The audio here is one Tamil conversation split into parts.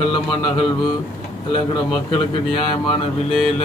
கள்ளமண் அகழ்வு எல்லாம் கூட மக்களுக்கு நியாயமான விலையில்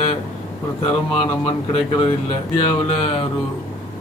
ஒரு தரமான மண் கிடைக்கிறது இல்லை. இந்தியாவில் ஒரு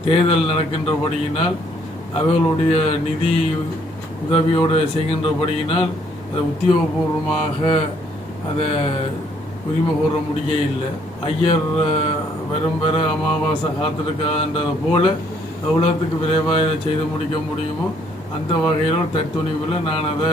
தேர்தல் நடக்கின்றபடியினால் அவர்களுடைய நிதி உதவியோடு செய்கின்றபடியினால் அதை உத்தியோகபூர்வமாக அதை உரிமை கோர முடிய இல்லை. ஐயர் வரும் வர அமாவாசை காத்திருக்காதுன்றது போல எவ்வளோத்துக்கு விரைவாக இதை செய்து முடிக்க முடியுமோ அந்த வகையில் ஒரு நான் அதை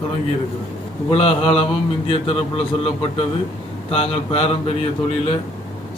தொடங்கியிருக்கிறேன். இருக்கிறேன் இவ்வளோ காலமும் இந்திய தரப்பில் சொல்லப்பட்டது. தாங்கள் பாரம்பரிய தொழிலை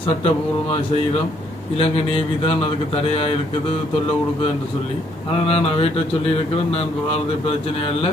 சட்டபூர்வமாக செய்கிறோம். இலங்கை நேவி தான் அதுக்கு தடையாக இருக்குது தொல்லை கொடுக்குது என்று சொல்லி. ஆனால் நான் அவைகிட்ட சொல்லியிருக்கிறேன் நான் வாழ்ந்த பிரச்சனை அல்ல.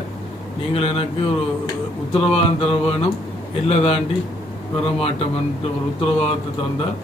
நீங்கள் எனக்கு ஒரு உத்தரவாதம் தர வேணும் எல்லை தாண்டி வரமாட்டோம் என்று ஒரு உத்தரவாதத்தை தந்தால்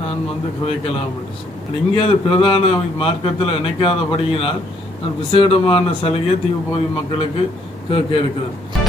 நான் வந்து கதைக்கலாம் என்று சொன்னேன். இங்கே அது பிரதான மார்க்கத்தில் இணைக்காதபடியினால் நான் விசேடமான சலுகையை தீவுப்பகுதி மக்களுக்கு கேட்க இருக்கிறேன்.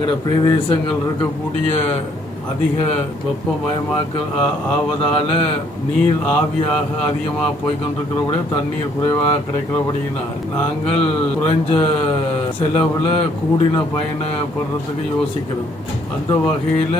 எங்களோட பிரதேசங்கள் இருக்கக்கூடிய அதிக வெப்பமயமாக்க ஆ- ஆவதால நீர் ஆவியாக அதிகமாக போய்கொண்டிருக்கிறபடியே தண்ணீர் குறைவாக கிடைக்கிறபடியினால் நாங்கள் குறைஞ்ச செலவுல கூடின பயணப்படுறதுக்கு யோசிக்கிறோம். அந்த வகையில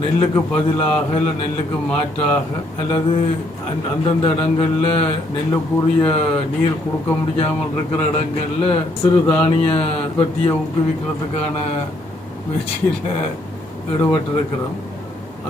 நெல்லுக்கு பதிலாக இல்லை நெல்லுக்கு மாற்றாக அல்லது அந்தந்த இடங்கள்ல நெல்லுக்குரிய நீர் கொடுக்க முடியாமல் இருக்கிற இடங்கள்ல சிறுதானிய உற்பத்தியை ஊக்குவிக்கிறதுக்கான முயற்சியில் ஈடுபட்டிருக்கிறோம்.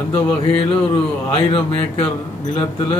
அந்த வகையில் ஒரு ஆயிரம் ஏக்கர் நிலத்தில்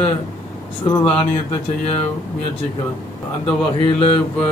சிறுதானியத்தை செய்ய முயற்சிக்கிறோம். அந்த வகையில் இப்போ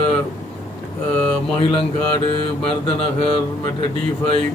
மகிழங்காடு மருதநகர் மற்ற டி ஃபைவ்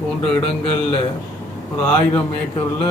போன்ற இடங்களில் ஒரு ஆயிரம் ஏக்கரில்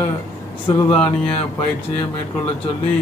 சிறுதானிய பயிற்சியை மேற்கொள்ள சொல்லி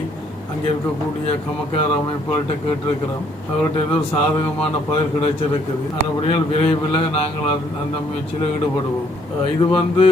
அங்கே இருக்கக்கூடிய கமக்கார அமைப்புகள்கிட்ட கேட்டிருக்கிறோம். அவர்கிட்ட ஏதோ சாதகமான பதில் கிடைச்சிருக்குது. ஆனபடியால் விரைவில் நாங்கள் அந்த- முயற்சியில் ஈடுபடுவோம். இது வந்து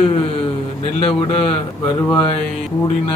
நெல்லை விட வருவாய் கூடின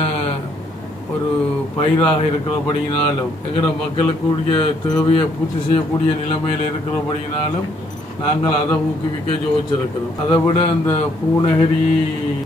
ஒரு பயிராக இருக்கிறபடியினாலும் எங்களோட மக்களுக்குரிய தேவையை பூர்த்தி செய்யக்கூடிய நிலைமையில் இருக்கிறபடியினாலும் நாங்கள் அதை ஊக்குவிக்க யோசிச்சிருக்கிறோம் அதை விட அந்த பூநகரி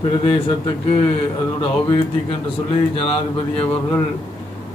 பிரதேசத்துக்கு அதோட அபிவிருத்திக்கு என்று சொல்லி ஜனாதிபதி அவர்கள்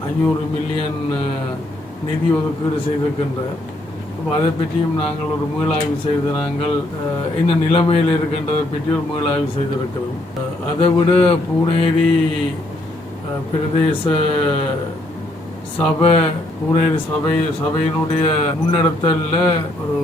ஐநூறு மில்லியன் நிதி ஒதுக்கீடு செய்திருக்கின்றார் அப்போ அதை பற்றியும் நாங்கள் ஒரு மீளாய்வு செய்து நாங்கள் என்ன நிலைமையில் இருக்கின்றதை பற்றி ஒரு மீளாய்வு செய்திருக்கிறோம். அதை விட பூனேரி பிரதேச சபை பூனேரி சபை சபையினுடைய முன்னெடுத்தலில் ஒரு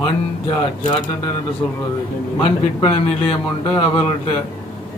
மண் ஜாட் ஜாட்டன் என்று சொல்றது. மண் விற்பனை நிலையம் உண்டு அவர்கள்ட்ட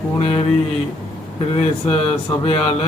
பூனேரி பிரதேச சபையால்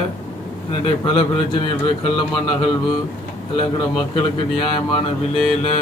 என்னுடைய பல பிரச்சனைகள் இருக்கு. கள்ளமண் அகழ்வு எல்லாம் கூட மக்களுக்கு நியாயமான விலையில்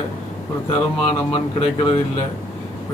ஒரு தரமான மண் கிடைக்கிறது இல்லை.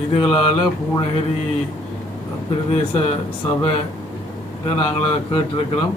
இதுகளால் பூநகரி பிரதேச சபை நாங்கள் அதை கேட்டிருக்கிறோம்.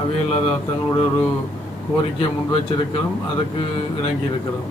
அவையில் அதை தங்களுடைய ஒரு கோரிக்கையை முன் வச்சிருக்கிறோம் அதுக்கு இணங்கி இருக்கிறோம்.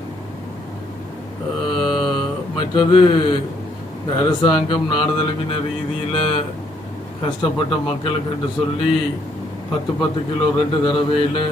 மற்றது இந்த அரசாங்கம் நாடுதழுவின ரீதியில் கஷ்டப்பட்ட மக்களுக்கு என்று சொல்லி பத்து பத்து கிலோ ரெண்டு தடவையில்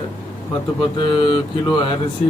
பத்து பத்து கிலோ அரிசி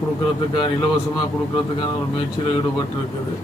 கொடுக்கறதுக்கான இலவசமாக கொடுக்கறதுக்கான ஒரு முயற்சியில் ஈடுபட்டிருக்குது.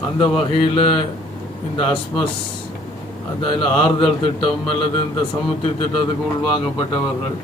அந்த வகையில் இந்த அஸ்மஸ் அந்த ஆறுதல் திட்டம் அல்லது இந்த சமுத்திர திட்டத்துக்கு உள்வாங்கப்பட்டவர்கள்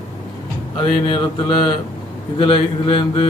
அதே நேரத்தில் இதில் இதுலேருந்து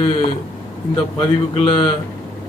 இந்த பதிவுக்குள்ளே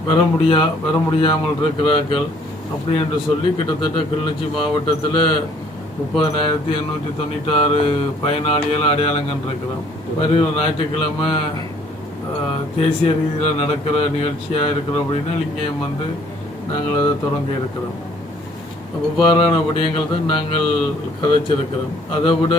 வர முடியா வர முடியாமல் இருக்கிறார்கள் அப்படி என்று சொல்லி கிட்டத்தட்ட கிளிநொச்சி மாவட்டத்தில் முப்பதனாயிரத்தி எண்ணூற்றி தொண்ணூற்றாறு பயனாளிகள் அடையாளம் கண்டிருக்கிறோம். வரும் ஞாயிற்றுக்கிழமை தேசிய ரீதியில் நடக்கிற நிகழ்ச்சியாக இருக்கிறோம் அப்படின்னா இங்கேயும் வந்து நாங்கள் அதை தொடங்க இருக்கிறோம். அவ்வாறான விடயங்கள் தான் நாங்கள் கதைச்சிருக்கிறோம். அதை விட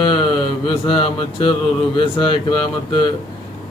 விவசாய அமைச்சர் ஒரு விவசாய கிராமத்தை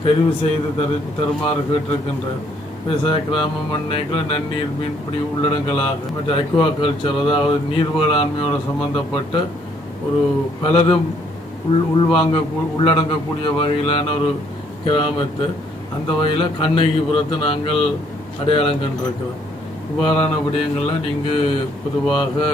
தெரிவு செய்து தரு தருமாறு கேட்டிருக்கின்றார். விவசாய கிராமம் மண்ணைகள் நன்னீர் மீன்பிடி உள்ளடங்களாக மற்ற அக்வா கல்ச்சர் அதாவது நீர் வேளாண்மையோட சம்பந்தப்பட்ட ஒரு பலதும் உள் உள்வாங்க உள்ளடங்கக்கூடிய வகையிலான ஒரு கிராமத்தை. அந்த வகையில் கண்ணகிபுரத்தை நாங்கள் அடையாளம் கண்டிருக்கிறோம். இவ்வாறான விடயங்கள்லாம் இங்கு பொதுவாக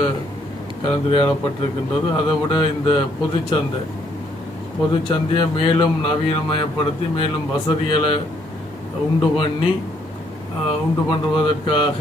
கலந்துரையாடப்பட்டிருக்கின்றது. அதை விட இந்த பொதுச்சந்தை பொதுச்சந்தையை மேலும் நவீனமயப்படுத்தி மேலும் வசதிகளை உண்டு பண்ணி உண்டு பண்ணுவதற்காக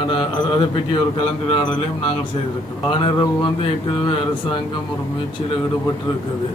அது அதை பற்றி ஒரு கலந்துரையாடலையும் நாங்கள் செய்திருக்கிறோம். ஆனரவு வந்து ஏற்கனவே அரசாங்கம் ஒரு முயற்சியில் ஈடுபட்டிருக்குது.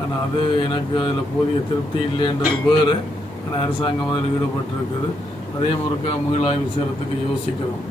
ஆனால் அது எனக்கு அதில் போதிய திருப்தி இல்லைன்றது வேறு. ஆனால் அரசாங்கம் அதில் ஈடுபட்டிருக்குது. அதே முறைக்கா மீளாய்வு செய்கிறதுக்கு யோசிக்கிறோம்.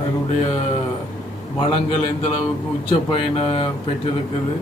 அதனுடைய வளங்கள் எந்த அளவுக்கு உச்ச பயனை பெற்றிருக்குது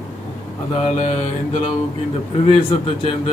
அதால் எந்த அளவுக்கு இந்த பிரதேசத்தை சேர்ந்த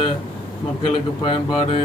மக்களுக்கு பயன்பாடு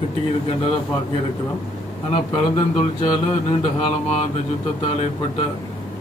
கிட்டி இருக்கின்றதை பார்க்க இருக்கிறோம். ஆனால் பிறந்தன் தொழிற்சாலை நீண்ட காலமாக அந்த யுத்தத்தால் ஏற்பட்ட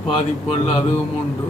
பாதிப்புகள் அதுவும் உண்டு.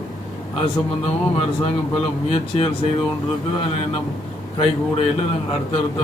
அது சம்பந்தமாக அரசாங்கம் பல முயற்சிகள் செய்து கொண்டிருக்குது அதில் நம் கைகூடையில் நாங்கள் அடுத்தடுத்த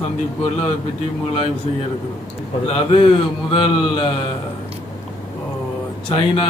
சந்திப்புகளில் அதை பற்றி மீளாய்வு செய்ய இருக்கிறோம். அது முதல் சைனா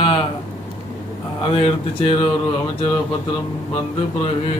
அதை எடுத்து செய்கிற ஒரு அமைச்சரவை பத்திரம் வந்து பிறகு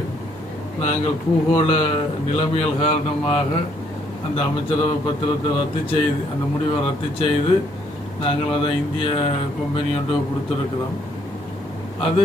நாங்கள் பூகோள நிலைமைகள் காரணமாக அந்த அமைச்சரவை பத்திரத்தை ரத்து செய்து அந்த முடிவை ரத்து செய்து நாங்கள் அதை இந்திய கம்பெனி ஒன்று கொடுத்துருக்கிறோம். அது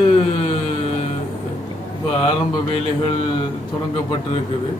இப்போ ஆரம்ப வேலைகள் தொடங்கப்பட்டிருக்குது.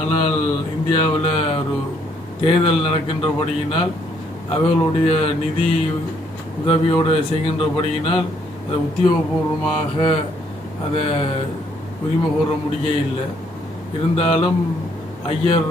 ஆனால் இந்தியாவில் ஒரு தேர்தல் நடக்கின்றபடியினால் அவர்களுடைய நிதி உதவியோடு செய்கின்றபடியினால் அதை உத்தியோகபூர்வமாக அதை உரிமை கோர முடிய இல்லை. இருந்தாலும் ஐயர்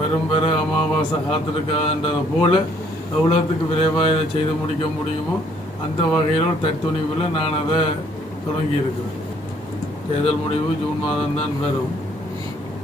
வரும் வர அமாவாசை காத்திருக்காதுன்றதை போல் எவ்வளோத்துக்கு விரைவாக இதை செய்து முடிக்க முடியுமோ அந்த வகையில் ஒரு தற்துணிவில் நான் அதை தொடங்கி இருக்கிறேன் தேர்தல் முடிவு ஜூன் மாதம் தான் வரும்.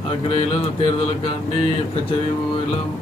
அதுக்கிடையில் இந்த தேர்தலுக்காண்டி கச்சரிவு எல்லாம்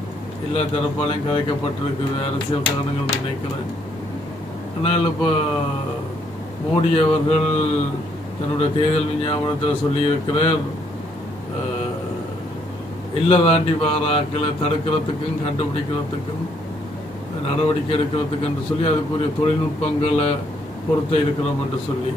எல்லா தரப்பாலையும் கதைக்கப்பட்டிருக்குது அரசியல் காரணங்கள் நினைக்கிறேன். ஆனால் இப்போ மோடி அவர்கள் தன்னுடைய தேர்தல் விஞ்ஞாபனத்தில் சொல்லியிருக்கிறார். இல்லை தாண்டி வர தடுக்கிறதுக்கும் கண்டுபிடிக்கிறதுக்கும் நடவடிக்கை எடுக்கிறதுக்கு என்று சொல்லி அதுக்குரிய தொழில்நுட்பங்களை பொறுத்த இருக்கிறோம் என்று சொல்லி.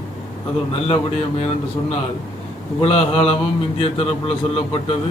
அது ஒரு நல்லபடியம் ஏனென்று சொன்னால் இவ்வளோ காலமும் இந்திய தரப்பில் சொல்லப்பட்டது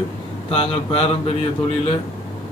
தாங்கள் பாரம்பரிய தொழிலை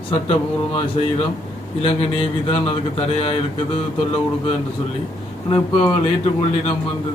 சட்டபூர்வமாக செய்கிறோம். இலங்கை நேவி தான் அதுக்கு தடையாக இருக்குது தொல்லை கொடுக்குது என்று சொல்லி. ஆனால் இப்போ ஏற்றுக்கொள்ளினம் வந்து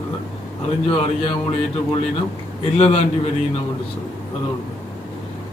அறிஞ்சோ அறியாமல் ஏற்றுக்கொள்ளினம் இல்லை தாண்டி வெளியினம் என்று சொல்லி. அதோடு.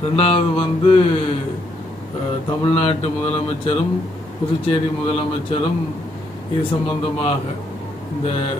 ரெண்டாவது வந்து தமிழ்நாட்டு முதலமைச்சரும் புதுச்சேரி முதலமைச்சரும் இது சம்பந்தமாக இந்த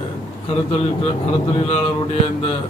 கடத்தொழில் கடத்தொழிலாளருடைய இந்த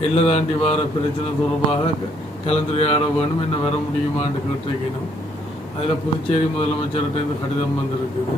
எல்லை தாண்டி வார பிரச்சனை தொடர்பாக க- கலந்துரையாட வேணும். என்ன வர முடியுமான்னு கேட்டிருக்கணும். அதில் புதுச்சேரி முதலமைச்சர்கிட்ட கடிதம் வந்திருக்குது.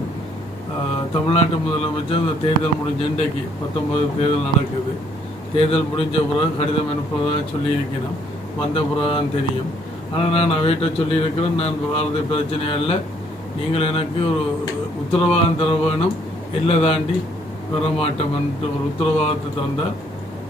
தமிழ்நாட்டு முதலமைச்சர் இந்த தேர்தல் முடிஞ்ச இன்றைக்கு பத்தொன்பது தேர்தல் நடக்குது. தேர்தல் முடிஞ்ச பிறகு கடிதம் அனுப்புவதாக சொல்லியிருக்கணும். வந்த பிறகுதான் தெரியும். ஆனால் நான் அவைகிட்ட சொல்லியிருக்கிறேன் நான் வாழ்ந்த பிரச்சனை அல்ல. நீங்கள் எனக்கு ஒரு உத்தரவாதம் தர வேணும். இல்லை தாண்டி வர மாட்டோம் என்று ஒரு உத்தரவாதத்தை தந்தால்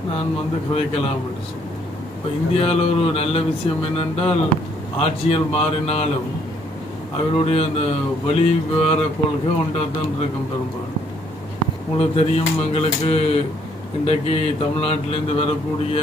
நான் வந்து கதைக்கலாம் என்று சொன்னேன். இப்போ இந்தியாவில் ஒரு நல்ல விஷயம் என்னென்றால் ஆட்சிகள் மாறினாலும் அவருடைய அந்த வெளி விவகார கொள்கை ஒன்றாக தான் இருக்கும் பெரும்பாலும். உங்களுக்கு தெரியும் எங்களுக்கு இன்றைக்கு தமிழ்நாட்டிலேருந்து வரக்கூடிய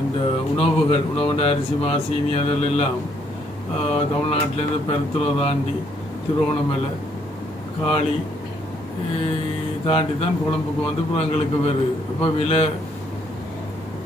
இந்த உணவுகள் உணவுண்ட அரிசி மாசீனி அதில் எல்லாம் தமிழ்நாட்டிலேருந்து பெருத்துறை தாண்டி திருவோணமலை காளி தாண்டி தான் கொழம்புக்கு வந்து அப்புறம் எங்களுக்கு வருது. அப்போ விலை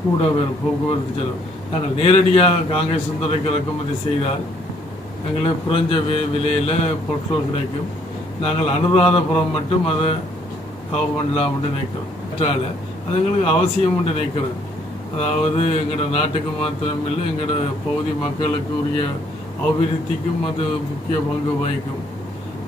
கூட வரும் போக்குவரத்து செலவு. நாங்கள் நேரடியாக காங்கிரஸ் துறைக்கு இறக்குமதி செய்தால் எங்களுக்கு குறைஞ்ச வி விலையில் பொருட்கள் கிடைக்கும். நாங்கள் அனுராதபுரம் மட்டும் அதை கவர் பண்ணலாம்னு நினைக்கிறோம். மற்றால அது எங்களுக்கு அவசியம் நினைக்கிறேன் அதாவது எங்களோட நாட்டுக்கு மாத்திரம் இல்லை எங்களோட பகுதி மக்களுக்கு உரிய அபிவிருத்திக்கும் அது முக்கிய பங்கு வகிக்கும்.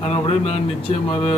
ஆனால் நான் நிச்சயம் அதை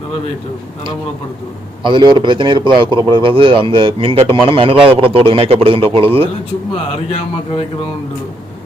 நிறைவேற்றுவேன் நடைமுறைப்படுத்துவேன். அதில் ஒரு பிரச்சனை இருப்பதாக கூறப்படுகிறது. அந்த மின் கட்டுமானம் அனுராதபுரத்தோடு இணைக்கப்படுகின்ற பொழுது சும்மா அறியாம கதைக்கிறோண்டு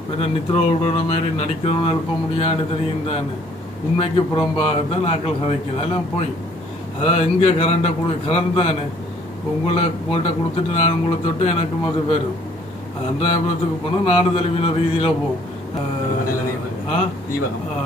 வேற நித்ரோட மாதிரி நடிக்கிறவன் எழுப்ப முடியாதுன்னு தெரியும் தானே உண்மைக்கு புறம்பாகத்தான் நாட்கள் கதைக்கிறது அதெல்லாம் போய் அதாவது எங்கே கரண்டை கொடு கரண்ட் தானே உங்களை உங்கள்கிட்ட கொடுத்துட்டு நான் உங்களை தொட்டு எனக்கும் அது வரும் அன்றாயபுரத்துக்கு போனால் நாடு தழுவின ரீதியில் போகும். ஆ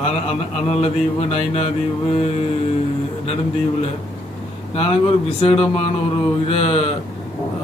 அன- அன- அனலதீவு நைனாதீவு நெடுந்தீவில். நான் ஒரு விசேடமான ஒரு இதை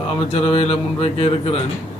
அமைச்சரவையில் முன்வைக்க இருக்கிறேன்.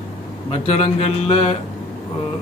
மற்ற இடங்களில்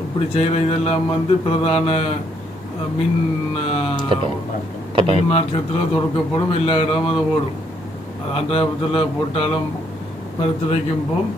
இப்படி செய்கிற இதெல்லாம் வந்து பிரதான மின். மின் மார்க்கத்தில் தொடக்கப்படும். எல்லா இடமும் அது ஓடும். ஆந்திராபுரத்தில் போட்டாலும் பருத்து வைக்கும் போம்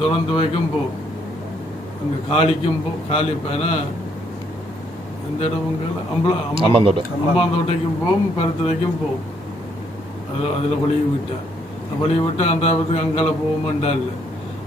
துறந்து வைக்கும் போம் அங்கே காளிக்கும் போ காளி பேனா எந்த இடமுங்க அம்பலம் அம்மா அம்மந்தோட்டை. அம்மாந்தோட்டைக்கும் போகும் பருத்துறைக்கும் போகும் அது அதில் வழியை விட்டா. வழியை விட்டு அன்றாபத்துக்கு அங்கால போகுமாண்டா இல்லை.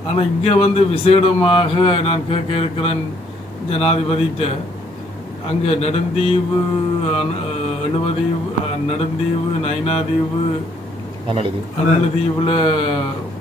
ஆனால் இங்கே வந்து விசேடமாக நான் கேட்க இருக்கிறேன் ஜனாதிபதிகிட்ட. அங்கே நெடுந்தீவு அஹ், நெடுந்தீவு நைனாதீவு அருளதீவில்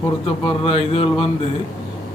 பொருத்தப்படுற இதுகள் வந்து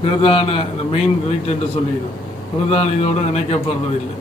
பிரதான இந்த மெயின் கிரீட் என்று சொல்லிடும். பிரதான இதோட இணைக்கப்படுறதில்லை.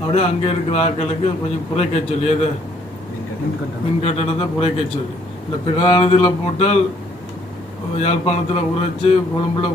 அப்படியே அங்கே இருக்கிற ஆட்களுக்கு கொஞ்சம் குறைக்க சொல்லி எதை? மின் கட்டணத்தை குறைக்க சொல்லி இந்த பிரதானத்தில் போட்டால் யாழ்ப்பாணத்தில் குறைச்சி கொழும்புல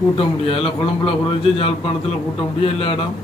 கூட்ட முடியாது. இல்லை கொழும்புல குறைச்சி யாழ்ப்பாணத்தில் கூட்ட முடியும் எல்லா இடம்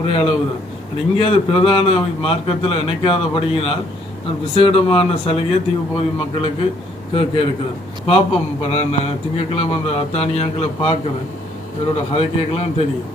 ஒரே அளவு தான் ஆனால் இங்கே அது பிரதான மார்க்கத்தில் இணைக்காதபடியினால் நான் விசேடமான சலுகையை தீவுப்பகுதி மக்களுக்கு கேட்க இருக்கிறேன் பார்ப்போம் இப்போ நான் திங்கட்கிழமை அந்த அத்தானியாக்களை பார்க்குறேன். இவரோட கதை கேட்கலாம் தெரியும்.